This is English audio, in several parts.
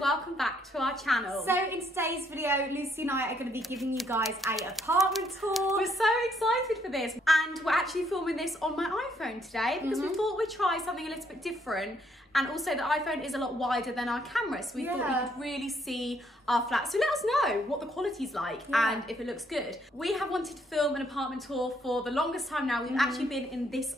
welcome back to our channel. So in today's video, Lucy and I are going to be giving you guys a apartment tour. we're so excited for this and we're actually filming this on my iPhone today because we Mhm. thought we'd try something a little bit different and also the iPhone is a lot wider than our camera so we thought we could really see our flat. So let us know what the quality's like Yeah. and if it looks good. We have wanted to film an apartment tour for the longest time now. We've Mhm. actually been in this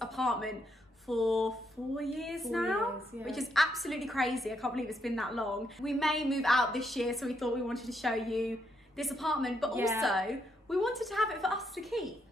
apartment for four years Four now, years, yeah. which is absolutely crazy. I can't believe it's been that long. We may move out this year, so we thought we wanted to show you this apartment, but Yeah. also we wanted to have it for us to keep.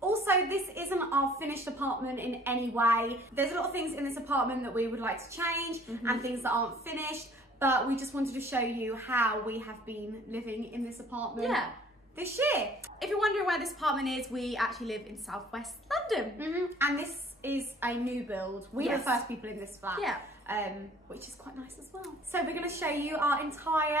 Also, this isn't our finished apartment in any way. There's a lot of things in this apartment that we would like to change Mm-hmm. and things that aren't finished, but we just wanted to show you how we have been living in this apartment Yeah. this year. If you're wondering where this apartment is, we actually live in southwest London. Mm-hmm. And this is a new build. We were Yes. the first people in this flat. Yeah. Um, which is quite nice as well. So we're going to show you our entire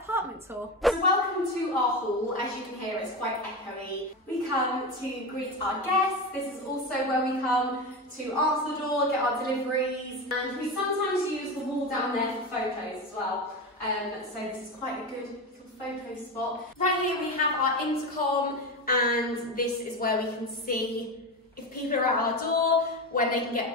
apartment tour. So welcome to our hall. As you can hear, it's quite echoey. We come to greet our guests. This is also where we come to answer the door, get our deliveries, and we sometimes use the wall down there for photos as well. Um, so this is quite a good little photo spot. Right here we have our intercom, and this is where we can see if people are at our door, when they can get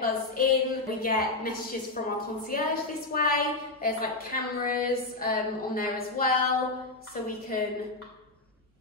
buzzed in, we get messages from our concierge this way. There's like cameras um, on there as well, so we can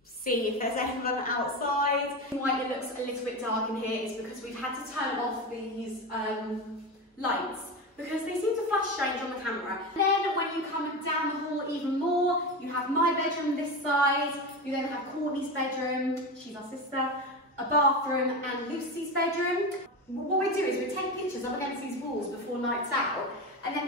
see if there's anyone outside. Why it looks a little bit dark in here is because we've had to turn off these um, lights because they seem to flash strange on the camera. Then when you come down the hall even more, you have my bedroom this side, you then have Courtney's bedroom, she's our sister, a bathroom and Lucy's bedroom. What we do is we take pictures up against these walls before nights out and then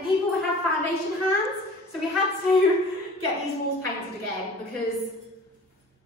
people would have foundation hands so we had to get these walls painted again because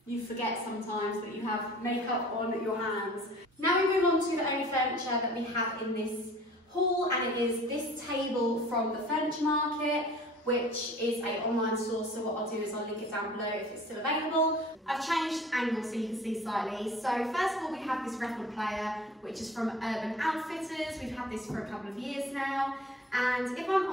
you forget sometimes that you have makeup on your hands. Now we move on to the only furniture that we have in this hall and it is this table from the furniture market which is a online store so what I'll do is I'll link it down below if it's still available. I've changed angle so you can see slightly. So first of all we have this record player which is from Urban Outfitters. We've had this for a couple of years now and if I'm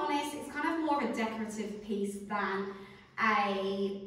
honest it's kind of more of a decorative piece than a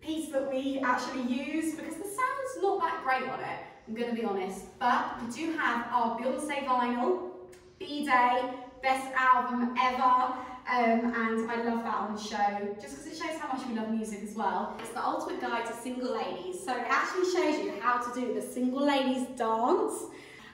piece that we actually use because the sound's not that great on it, I'm to be honest. But we do have our Beyonce vinyl, B-Day, best album ever, um, and I love that on the show, just because it shows how much we love music as well. It's the ultimate guide to single ladies, so it actually shows you how to do the single ladies dance,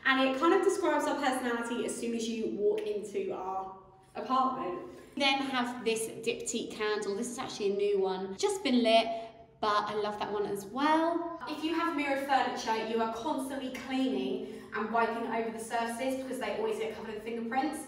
and it kind of describes our personality as soon as you walk into our apartment. Then have this diptyque candle. This is actually a new one, just been lit, but I love that one as well. If you have mirrored furniture, you are constantly cleaning and wiping over the surfaces because they always get covered in fingerprints.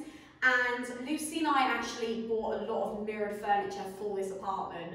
And Lucy and I actually bought a lot of mirrored furniture for this apartment.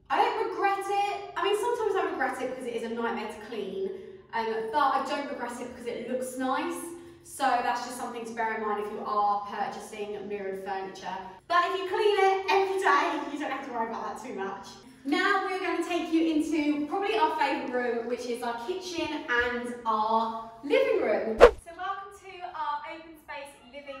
I don't regret it. I mean, sometimes I regret it because it is a nightmare to clean, um, but I don't regret it because it looks nice. So that's just something to bear in mind if you are purchasing mirrored furniture. But if you clean it every day, you don't have to worry about that too much. Now we're going to take you into probably our favourite room, which is our kitchen and our living room. So welcome to our open space living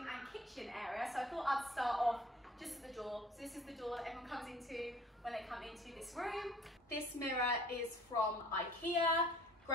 and kitchen area. So I thought I'd start off just at the door. So this is the door that everyone comes into when they come into this room. This mirror is from IKEA.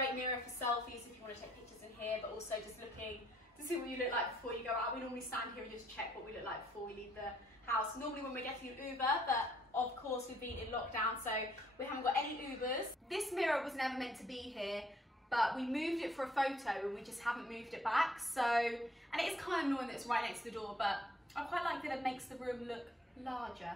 Great mirror for selfies if you want to take pictures in here, but also just looking to see what you look like before you go out. We normally stand here and just check what we look like before we leave the house. Normally when we're getting an Uber, but of course we've been in lockdown, so we haven't got any Ubers. This mirror was never meant to be here, but we moved it for a photo and we just haven't moved it back. So, and it is kind of annoying that it's right next to the door, but I quite like that it makes the room look larger.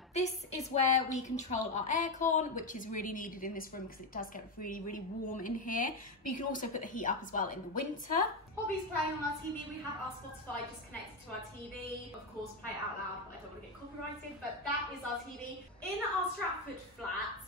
This is where we control our aircon, which is really needed in this room because it does get really, really warm in here. But you can also put the heat up as well in the winter. Hobbies playing on our TV, we have our Spotify just connected to our TV. Of course, play it out loud, but I don't want to get copyrighted, but that is our TV. In our Stratford flat,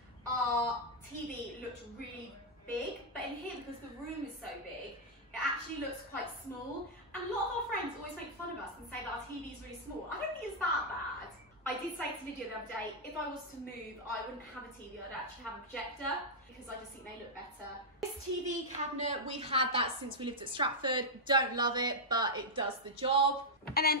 our TV looked really big, but in here, because the room is so big, it actually looks quite small. And a lot of our friends always make fun of us and say that our TV is really small. I don't think it's that bad. I did say to Lydia the other day, if I was to move, I wouldn't have a TV, I'd actually have a projector because I just think they look better. This TV cabinet, we've had that since we lived at Stratford. Don't love it, but it does the job. And then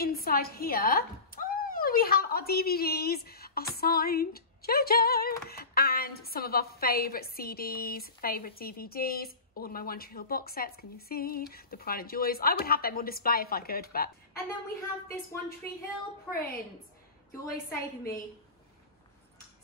inside here, oh, we have our DVDs, our signed Jojo and some of our favourite CDs, favourite DVDs, all my One Tree Hill box sets, can you see? The Pride and Joys. I would have them on display if I could, but... And then we have this One Tree Hill print. You always say to me,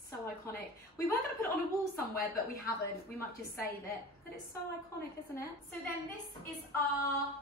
so iconic. We were going to put it on a wall somewhere, but we haven't. We might just save it. But it's so iconic, isn't it? So then this is our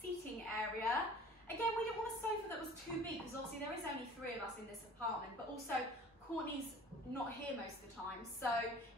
seating area. Again, we didn't want a sofa that was too big because obviously there is only three of us in this apartment, but also Courtney's not here most of the time, so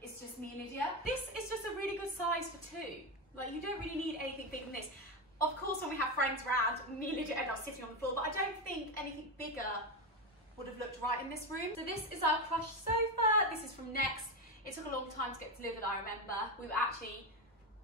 it's just me and Lydia. This is just a really good size for two. Like, you don't really need anything bigger than this. Of course, when we have friends around, me and Lydia end up sitting on the floor, but I don't think anything bigger would have looked right in this room. So this is our plush sofa. This is from Next. It took a long time to get delivered, I remember. We were actually,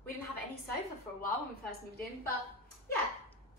we didn't have any sofa for a while when we first moved in, but yeah,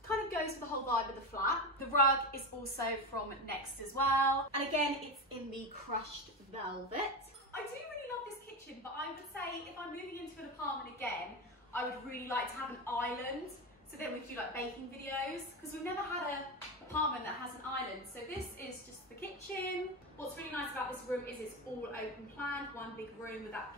kind of goes with the whole vibe of the flat. The rug is also from Next as well. And again, it's in the crushed velvet. I do really love this kitchen, but I would say if I'm moving into an apartment again, I would really like to have an island. So then we could do like baking videos, because we've never had an apartment that has an island. So this is just the kitchen. What's really nice about this room is it's all open plan, one big room with that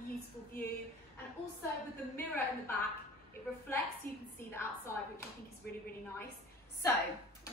beautiful view. And also with the mirror in the back, it reflects, you can see the outside, which I think is really, really nice. So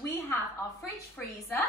we have our fridge freezer,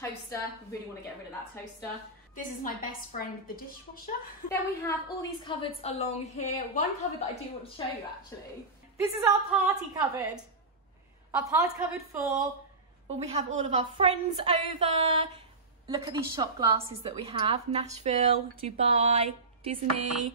toaster, we really want to get rid of that toaster. This is my best friend, the dishwasher. then we have all these cupboards along here. One cupboard that I do want to show you actually. This is our party cupboard. Our party cupboard for when we have all of our friends over. Look at these shot glasses that we have. Nashville, Dubai, Disney,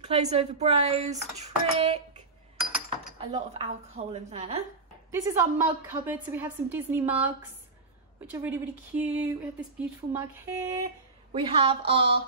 Close Over Bros, Trick, a lot of alcohol in there. This is our mug cupboard, so we have some Disney mugs, which are really, really cute. We have this beautiful mug here. We have our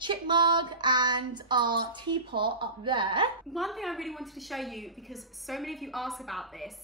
chip mug and our teapot up there. One thing I really wanted to show you, because so many of you ask about this,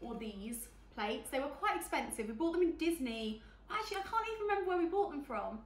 or these plates, they were quite expensive. We bought them in Disney. Actually, I can't even remember where we bought them from.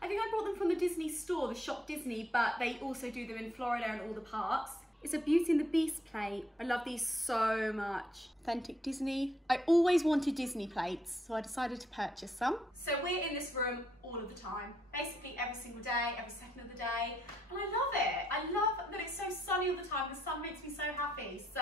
I think I bought them from the Disney store, the shop Disney, but they also do them in Florida and all the parks. It's a Beauty and the Beast plate. I love these so much. Authentic Disney. I always wanted Disney plates, so I decided to purchase some. So we're in this room all of the time. Basically every single day, every second of the day. And I love it. I love that it's so sunny all the time. The sun makes me so happy. So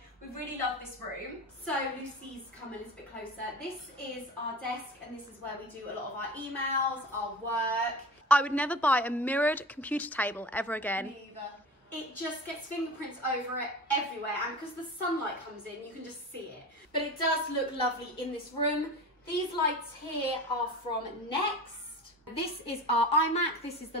we really love this room. So Lucy's come a little bit closer. This is our desk and this is where we do a lot of our emails, our work. I would never buy a mirrored computer table ever again. Neither. It just gets fingerprints over it everywhere and because the sunlight comes in, you can just see it. But it does look lovely in this room. These lights here are from Next. This is our iMac. This is the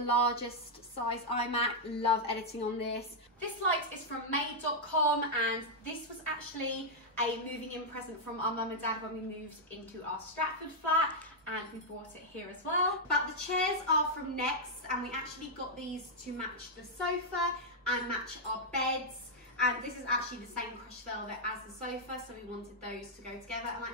largest size iMac. Love editing on this. This light is from made.com and this was actually a moving in present from our mum and dad when we moved into our Stratford flat and we bought it here as well. But the chairs are from Next and we actually got these to match the sofa and match our beds and this is actually the same crushed velvet as the sofa so we wanted those to go together and I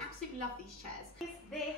absolutely love these chairs. This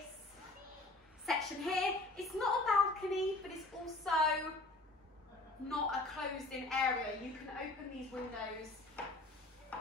section here, it's not a balcony but it's also not a closed in area. You can open these windows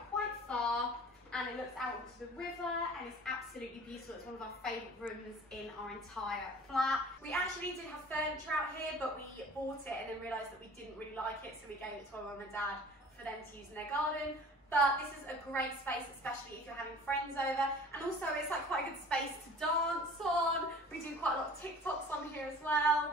quite far and it looks out onto the river and it's absolutely beautiful. It's one of our favourite rooms in our entire flat. We actually did have furniture out here but we bought it and then realised that we didn't really like it so we gave it to our mum and dad for them to use in their garden. But this is a great space, especially if you're having friends over. And also it's like quite a good space to dance on. We do quite a lot of TikToks on here as well.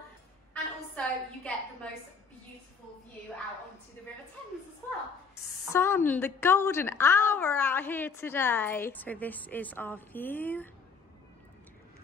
And also you get the most beautiful view out onto the River Thames as well. Sun, the golden hour out here today. So this is our view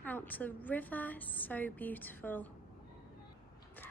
out to the river, so beautiful.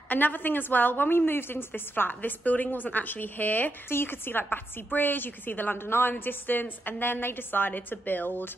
Another thing as well, when we moved into this flat, this building wasn't actually here. So you could see like Battersea Bridge, you could see the London Eye in the distance, and then they decided to build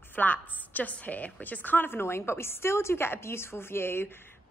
flats just here, which is kind of annoying, but we still do get a beautiful view,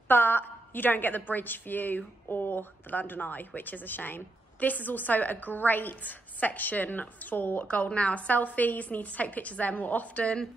but you don't get the bridge view or the London Eye, which is a shame. This is also a great section for golden hour selfies. Need to take pictures there more often.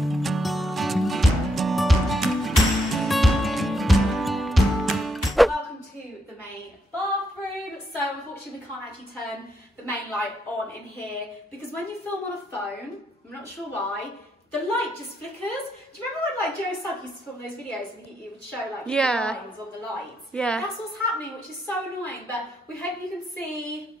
I'm not sure why, the light just flickers. Do you remember when like Joe Sugg used to film those videos and he, would show like yeah. the lines on the lights? Yeah. That's what's happening, which is so annoying. But we hope you can see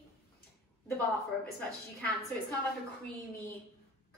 the bathroom as much as you can. So it's kind of like a creamy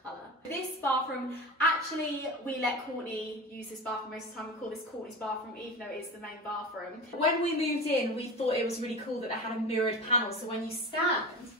colour. This bathroom, actually we let Courtney use this bathroom most of the time. We call this Courtney's bathroom even though it's the main bathroom. When we moved in, we thought it was really cool that they had a mirrored panel. So when you stand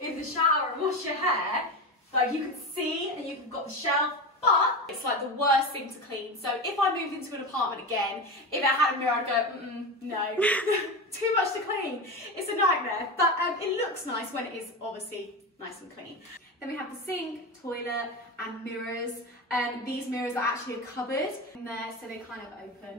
in the shower and wash your hair, like you can see and you've got the shelf, but it's like the worst thing to clean. So if I moved into an apartment again, if I had a mirror, I'd go, mm, -mm no, too much to clean. It's a nightmare, but um, it looks nice when it is obviously nice and clean. Then we have the sink, toilet, and mirrors. And um, these mirrors are actually a cupboard in there, so they kind of open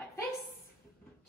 like this.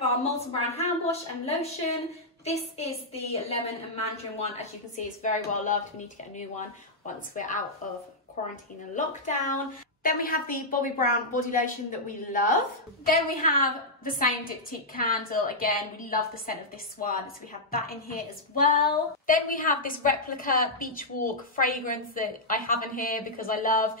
Our Brown hand wash and lotion. This is the lemon and mandarin one. As you can see, it's very well loved. We need to get a new one once we're out of quarantine and lockdown. Then we have the Bobbi Brown body lotion that we love. Then we have the same Diptyque candle. Again, we love the scent of this one, so we have that in here as well. Then we have this replica Beach Walk fragrance that I have in here because I love,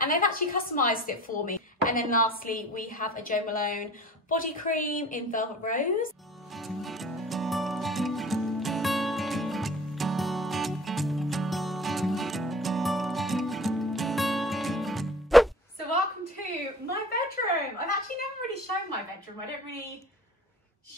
and they've actually customized it for me. And then lastly, we have a Jo Malone body cream in Velvet Rose.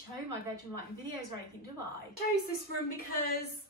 Show my bedroom like in videos or anything, do I? I chose this room because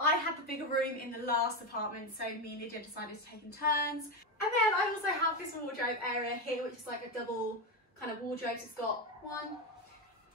I had the bigger room in the last apartment, so me and Lydia decided to take in turns. And then I also have this wardrobe area here, which is like a double kind of wardrobe. It's got one,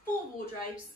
four wardrobes,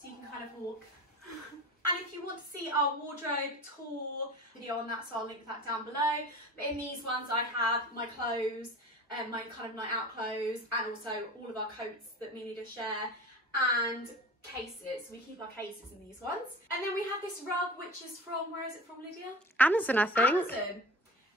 so you can kind of walk. And if you want to see our wardrobe tour video on that, so I'll link that down below. But in these ones, I have my clothes, um, my kind of night out clothes and also all of our coats that me and Lydia share and cases. We keep our cases in these ones. And then we have this rug which is from, where is it from Lydia? Amazon I think. Amazon.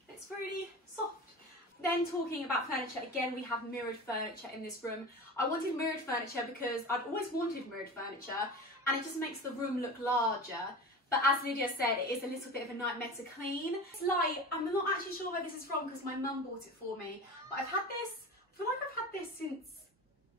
It's really soft. Then talking about furniture, again we have mirrored furniture in this room. I wanted mirrored furniture because I've always wanted mirrored furniture and it just makes the room look larger. But as Lydia said, it is a little bit of a nightmare to clean. It's light, I'm not actually sure where this is from because my mum bought it for me. But I've had this, I feel like I've had this since,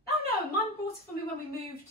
oh no, mum bought it for me when we moved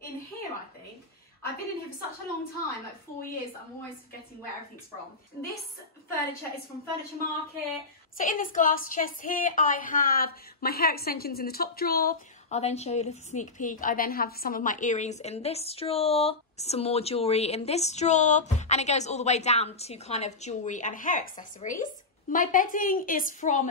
in here, I think. I've been in here for such a long time, like four years, that I'm always forgetting where everything's from. This furniture is from Furniture Market. So in this glass chest here, I have my hair extensions in the top drawer. I'll then show you a little sneak peek. I then have some of my earrings in this drawer, some more jewellery in this drawer, and it goes all the way down to kind of jewellery and hair accessories. My bedding is from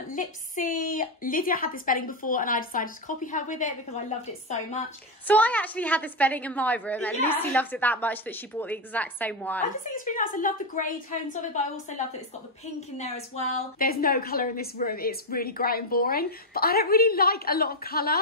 Lipsy. Lydia had this bedding before and I decided to copy her with it because I loved it so much. So I actually had this bedding in my room and yeah. Lucy loved it that much that she bought the exact same one. I just think it's really nice. I love the grey tones of it, but I also love that it's got the pink in there as well. There's no colour in this room. It's really grey and boring, but I don't really like a lot of colour.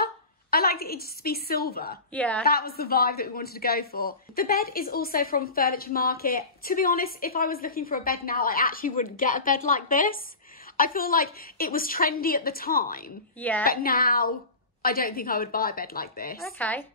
I liked it just to be silver. Yeah. That was the vibe that we wanted to go for. The bed is also from Furniture Market. To be honest, if I was looking for a bed now, I actually wouldn't get a bed like this. I feel like it was trendy at the time. Yeah. But now, I don't think I would buy a bed like this. Okay.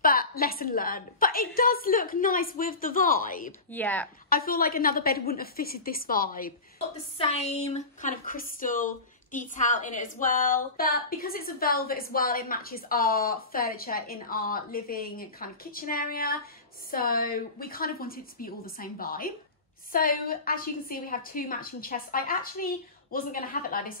But lesson learned. But it does look nice with the vibe. Yeah. I feel like another bed wouldn't have fitted this vibe. Got the same kind of crystal detail in it as well. But because it's a velvet as well, it matches our furniture in our living kind of kitchen area. So we kind of wanted it to be all the same vibe. So as you can see, we have two matching chests. I actually wasn't going to have it like this.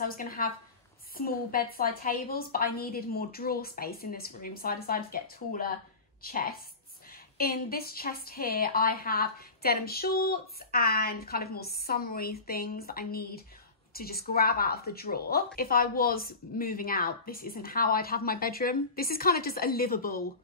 I was going to have small bedside tables, but I needed more drawer space in this room. So I decided to get taller chests. In this chest here, I have denim shorts and kind of more summery things that I need to just grab out of the drawer. If I was moving out, this isn't how I'd have my bedroom. This is kind of just a livable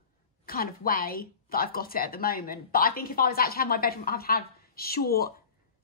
kind of way that I've got it at the moment. But I think if I was actually have my bedroom, I'd have short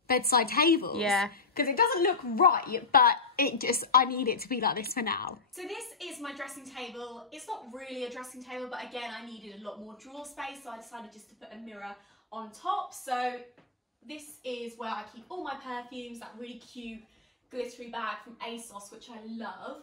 bedside tables. Yeah. Because it doesn't look right, but it just, I need it to be like this for now. So this is my dressing table. It's not really a dressing table, but again, I needed a lot more drawer space, so I decided just to put a mirror on top. So this is where I keep all my perfumes, that really cute glittery bag from ASOS, which I love.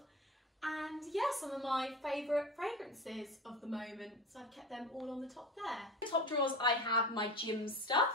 And yeah, some of my favourite fragrances of the moment. So I've kept them all on the top there. The top drawers, I have my gym stuff.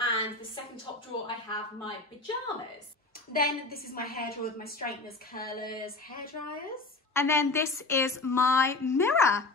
And the second top drawer, I have my pajamas. Then this is my hair drawer with my straighteners, curlers, hair dryers. And then this is my mirror.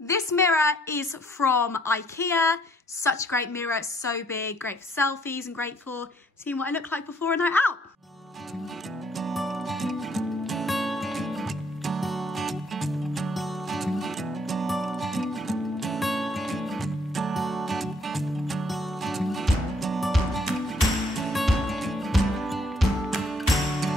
This mirror is from Ikea. Such a great mirror, so big, great for selfies and great for seeing what I look like before a night out.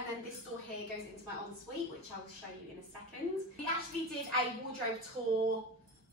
And then this door here goes into my ensuite, which I will show you in a second. We actually did a wardrobe tour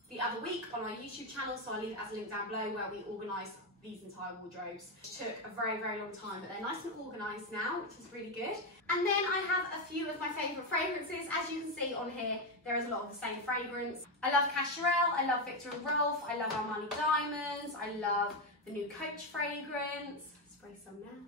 the other week on our YouTube channel, so I'll leave it as a link down below where we organised these entire wardrobes. Took a very, very long time, but they're nice and organised now, which is really good. And then I have a few of my favourite fragrances. As you can see on here, there is a lot of the same fragrance. I love Cacharel, I love Viktor and Rolf, I love Armani Diamonds, I love the new Coach fragrance. Spray some now.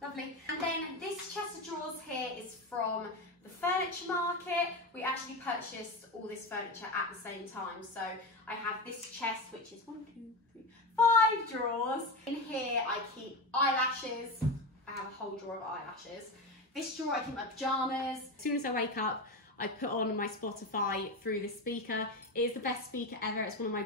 Lovely. And then this chest of drawers here is from the furniture market. We actually purchased all this furniture at the same time. So I have this chest, which is one, two, three, five drawers. In here, I keep eyelashes. I have a whole drawer of eyelashes. This drawer, I keep my pajamas. As soon as I wake up, I put on my Spotify through the speaker. It is the best speaker ever. It's one of my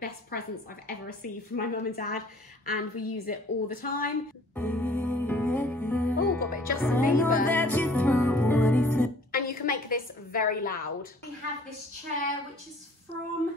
best presents I've ever received from my mum and dad, and we use it all the time. Got a bit of Justin Bieber. And you can make this very loud. We have this chair, which is from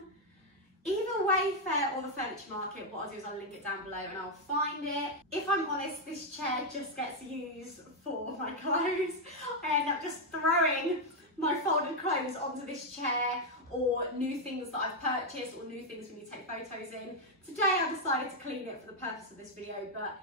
either Wayfair or the Furniture Market. What I'll do is I'll link it down below and I'll find it. If I'm honest, this chair just gets used for my clothes. I end up just throwing my folded clothes onto this chair or new things that I've purchased or new things we need to take photos in. Today I decided to clean it for the purpose of this video, but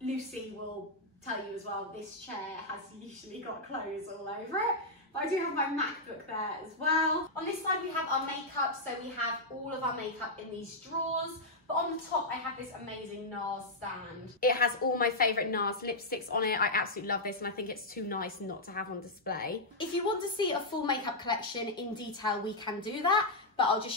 Lucy will tell you as well, this chair has usually got clothes all over it. But I do have my MacBook there as well. On this side we have our makeup, so we have all of our makeup in these drawers. But on the top I have this amazing NARS stand. It has all my favourite NARS lipsticks on it. I absolutely love this and I think it's too nice not to have on display. If you want to see a full makeup collection in detail, we can do that. But I'll just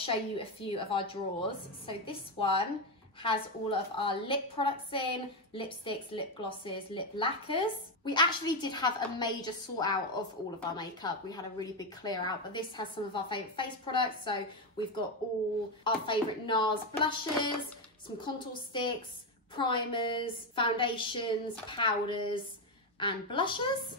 show you a few of our drawers. So this one has all of our lip products in, lipsticks, lip glosses, lip lacquers. We actually did have a major sort out of all of our makeup. We had a really big clear out, but this has some of our favourite face products. So we've got all our favourite NARS blushes, some contour sticks, primers, foundations, powders, and blushes.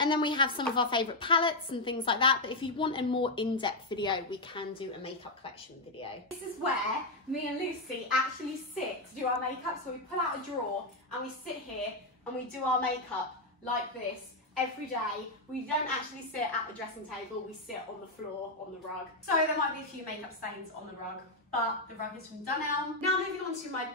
And then we have some of our favourite palettes and things like that. But if you want a more in-depth video, we can do a makeup collection video. This is where me and Lucy actually sit to do our makeup. So we pull out a drawer and we sit here and we do our makeup like this every day. We don't actually sit at the dressing table, we sit on the floor, on the rug. So there might be a few makeup stains on the rug, but the rug is from Dunelm. Now moving on to my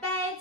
bed.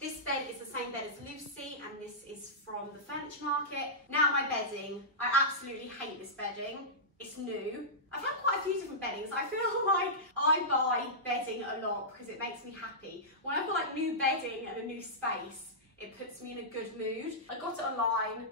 This bed is the same bed as Lucy and this is from the furniture market. Now my bedding, I absolutely hate this bedding. It's new. I've had quite a few different beddings. I feel like I buy bedding a lot because it makes me happy. When I've got like new bedding and a new space, it puts me in a good mood. I got it online.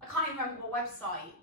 I can't even remember what website,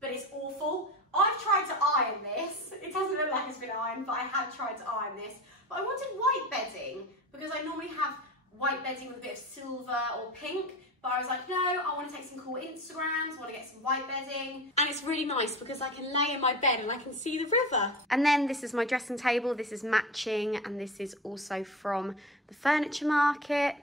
but it's awful. I've tried to iron this. It doesn't look like it's been ironed, but I have tried to iron this. But I wanted white bedding because I normally have white bedding with a bit of silver or pink. But I was like, no, I want to take some cool Instagrams, I want to get some white bedding. And it's really nice because I can lay in my bed and I can see the river. And then this is my dressing table. This is matching and this is also from the furniture market.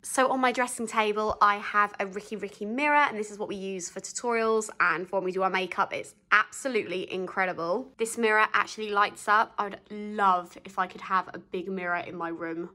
So on my dressing table, I have a Ricky Ricky mirror and this is what we use for tutorials and for when we do our makeup. It's absolutely incredible. This mirror actually lights up. I would love if I could have a big mirror in my room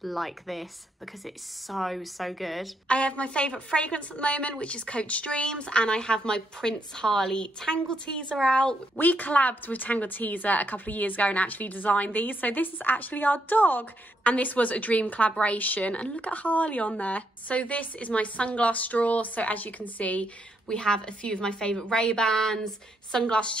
like this because it's so so good. I have my favorite fragrance at the moment which is coach dreams and i have my prince harley Tangle Teezer out. We collabed with Tangle Teezer a couple of years ago and actually designed these. So this is actually our dog. And this was a dream collaboration. And look at harley on there. So this is my sunglass straw so as you can see We have a few of my favourite Ray-Bans, sunglass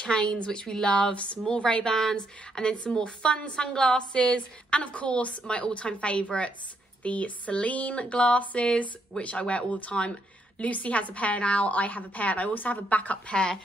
chains, which we love, some more Ray-Bans, and then some more fun sunglasses. And of course, my all-time favourites, the Celine glasses, which I wear all the time. Lucy has a pair now, I have a pair, and I also have a backup pair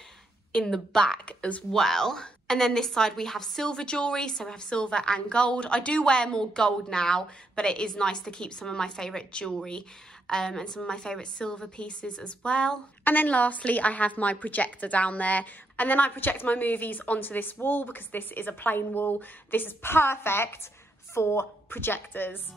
in the back as well. And then this side we have silver jewellery, so we have silver and gold. I do wear more gold now, but it is nice to keep some of my favourite jewellery um, and some of my favourite silver pieces as well. And then lastly, I have my projector down there. And then I project my movies onto this wall because this is a plain wall. This is perfect for projectors.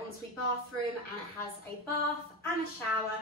My ensuite bathroom and it has a bath and a shower.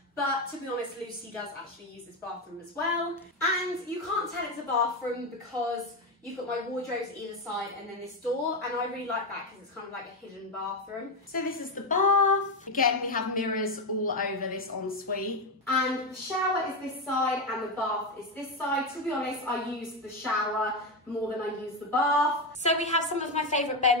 But to be honest Lucy does actually use this bathroom as well. And you can't tell it's a bathroom because You've got my wardrobes either side and then this door and I really like that because it's kind of like a hidden bathroom. So this is the bath. Again, we have mirrors all over this ensuite. And the shower is this side and the bath is this side. To be honest, I use the shower more than I use the bath. So we have some of my favourite Bare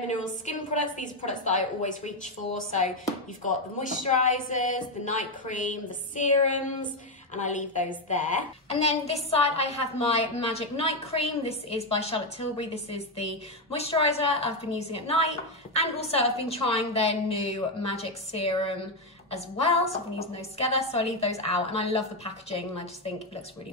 Minerals skin products. These are products that I always reach for. So you've got the moisturisers, the night cream, the serums, and I leave those there. And then this side I have my Magic Night Cream. This is by Charlotte Tilbury. This is the moisturiser I've been using at night. And also I've been trying their new Magic Serum as well. So I've been using those together, so I leave those out. And I love the packaging and I just think it looks really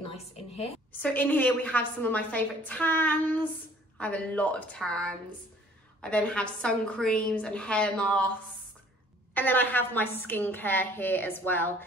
nice in here. So in here we have some of my favourite tans. I have a lot of tans. I then have sun creams and hair masks. And then I have my skincare here as well.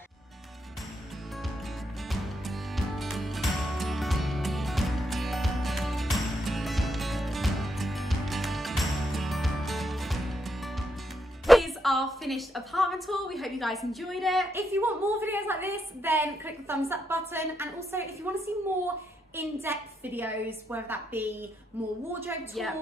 Finished apartment tour. We hope you guys enjoyed it. If you want more videos like this, then click the thumbs up button. And also, if you want to see more in-depth videos, whether that be more wardrobe tours yep.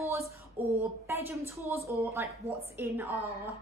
or bedroom tours or like what's in our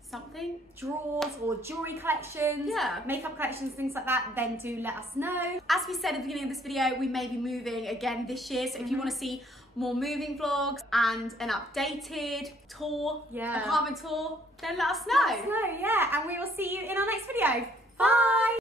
something drawers or jewelry collections yeah makeup collections things like that then do let us know as we said at the beginning of this video we may be moving again this year so mm -hmm. if you mm-hmm. want to see more moving vlogs and an updated tour, yeah. apartment tour, then let us know. Let us know, yeah. And we will see you in our next video. Bye. Bye.